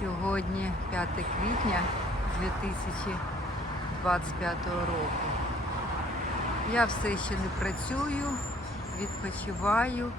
Сьогодні 5 квітня 2025 року. Я все ще не працюю, відпочиваю.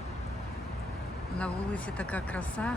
На вулиці така краса,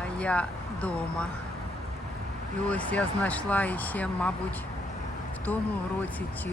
а я вдома. І ось я знайшла ще, мабуть, в тому році чи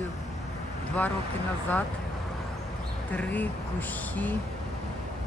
два роки назад три кущі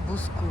бузку.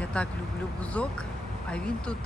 Я так люблю бузок, а він тут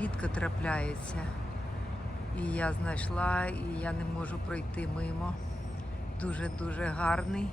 рідко трапляється. І я знайшла, і я не можу пройти мимо. Дуже-дуже гарний.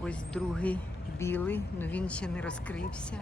Ось другий білий, але він ще не розкрився.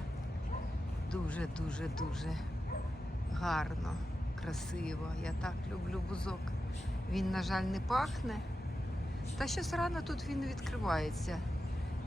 Дуже-дуже-дуже гарно, красиво. Я так люблю бузок. Він, на жаль, не пахне. Та щось рано тут він відкривається.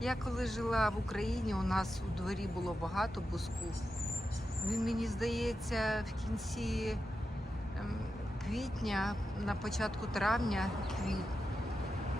Я коли жила в Україні, у нас у дворі було багато буску. Він мені здається в кінці ем, квітня, на початку травня квіт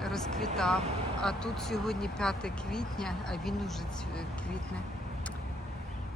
розквітав. А тут сьогодні 5 квітня, а він уже квітне.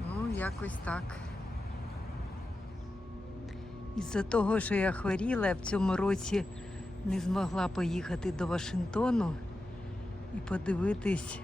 Ну, якось так. Із-за того, що я хворіла, я в цьому році не змогла поїхати до Вашингтону і подивитись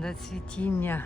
на цвітіння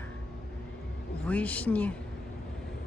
вишні.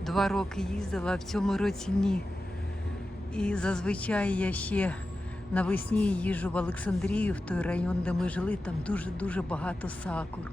Два роки їздила, в цьому році ні. І зазвичай я ще навесні їжджу в Олександрію, в той район, де ми жили, там дуже-дуже багато сакур.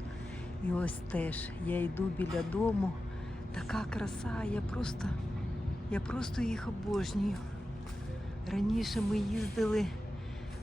І ось теж я йду біля дому. Така краса, я просто, я просто їх обожнюю. Раніше ми їздили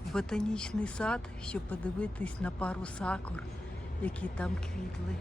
в ботанічний сад, щоб подивитись на пару сакур, які там квітли.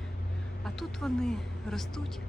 А тут вони ростуть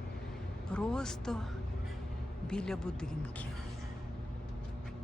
просто біля будинків.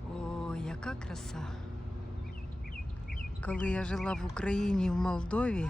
О, яка краса! Коли я жила в Україні в Молдові,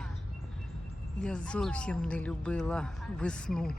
я зовсім не любила весну,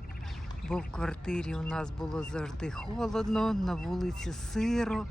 бо в квартирі у нас було завжди холодно, на вулиці сиро,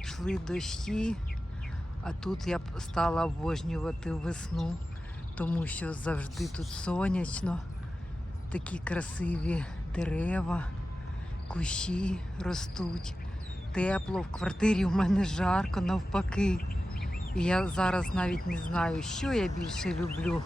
йшли дощі. А тут я стала обожнювати весну, тому що завжди тут сонячно, такі красиві дерева, кущі ростуть, тепло, в квартирі в мене жарко навпаки. І я зараз навіть не знаю, що я більше люблю.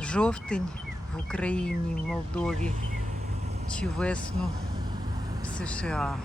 Жовтень в Україні, в Молдові чи весну в США.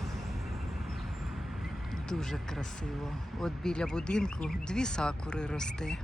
Дуже красиво. От біля будинку дві сакури росте.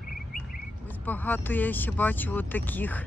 Ось багато я ще бачу от таких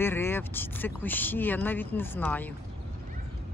дерев, чи це кущі, я навіть не знаю.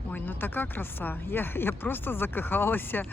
Ой, ну така краса. Я, я просто закохалася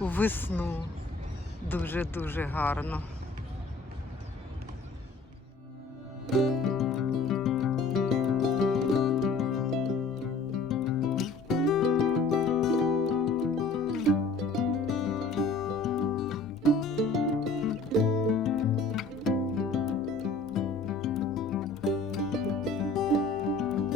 у весну. Дуже-дуже гарно.